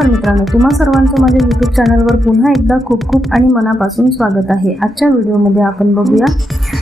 नमस्कार मित्रांनो तुम्हा सर्वांचं माझ्या यूट्यूब चॅनलवर पुन्हा एकदा खूप खूप आणि मनापासून स्वागत आहे. आजच्या व्हिडिओमध्ये आपण बघूया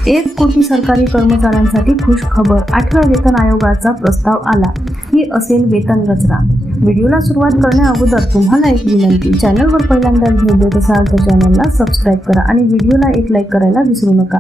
एक कोटी सरकारी कर्मचाऱ्यांसाठी खुश खबर आठव्या वेतन आयोगाचा प्रस्ताव आला. ही असेल वेतन रचना. व्हिडिओला सुरुवात करण्या अगोदर तुम्हाला एक विनंती. चॅनलवर पहिल्यांदा भेट देत असाल तर चॅनलला सबस्क्राईब करा आणि व्हिडिओला एक लाईक करायला विसरू नका.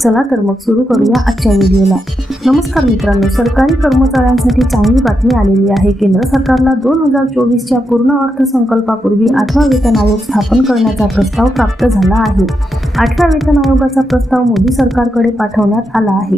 चला तर मग सुरू करूया आजच्या व्हिडिओला. नमस्कार मित्रांनो सरकारी कर्मचाऱ्यांसाठी चांगली बातमी आलेली आहे. केंद्र सरकारला दोन हजार चोवीसच्या पूर्ण अर्थसंकल्पापूर्वी आठवा वेतन आयोग स्थापन करण्याचा प्रस्ताव प्राप्त झाला आहे. आठव्या वेतन आयोगाचा प्रस्ताव मोदी सरकारकडे पाठवण्यात आला आहे.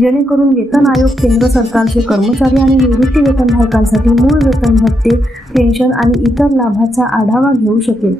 जेणेकरून वेतन आयोग केंद्र सरकारचे कर्मचारी आणि निवृत्ती वेतनधारकांसाठी मूळ वेतन भत्ते पेन्शन आणि इतर लाभाचा आढावा घेऊ शकेल.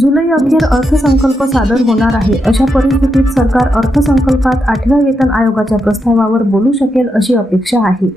जुलै अखेर अर्थसंकल्प सादर होणार आहे. अशा परिस्थितीत सरकार अर्थसंकल्पात आठव्या वेतन आयोगाच्या प्रस्तावावर बोलू शकेल अशी अपेक्षा आहे.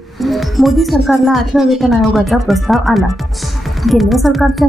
मोदी सरकारला आठव्या वेतन आयोगाचा प्रस्ताव आला. केंद्र सरकारच्या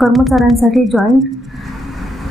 कर्मचाऱ्यांसाठी joint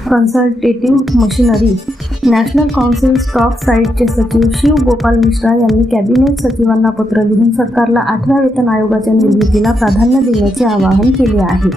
consultative machinery national council staff साईटचे सचिव शिव गोपाल मिश्रा यांनी कॅबिनेट सचिवांना पत्र लिहून सरकारला आठव्या वेतन आयोगाच्या निर्मितीला प्राधान्य देण्याचे आवाहन केले आहे.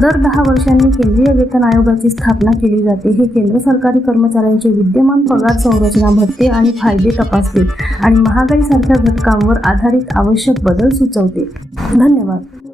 दर दहा वर्षांनी केंद्रीय वेतन आयोगाची स्थापना केली जाते. हे केंद्र सरकारी कर्मचाऱ्यांचे विद्यमान पगार संरचना भत्ते आणि फायदे तपासते आणि महागाईसारख्या घटकांवर आधारित आवश्यक बदल सुचवते. धन्यवाद.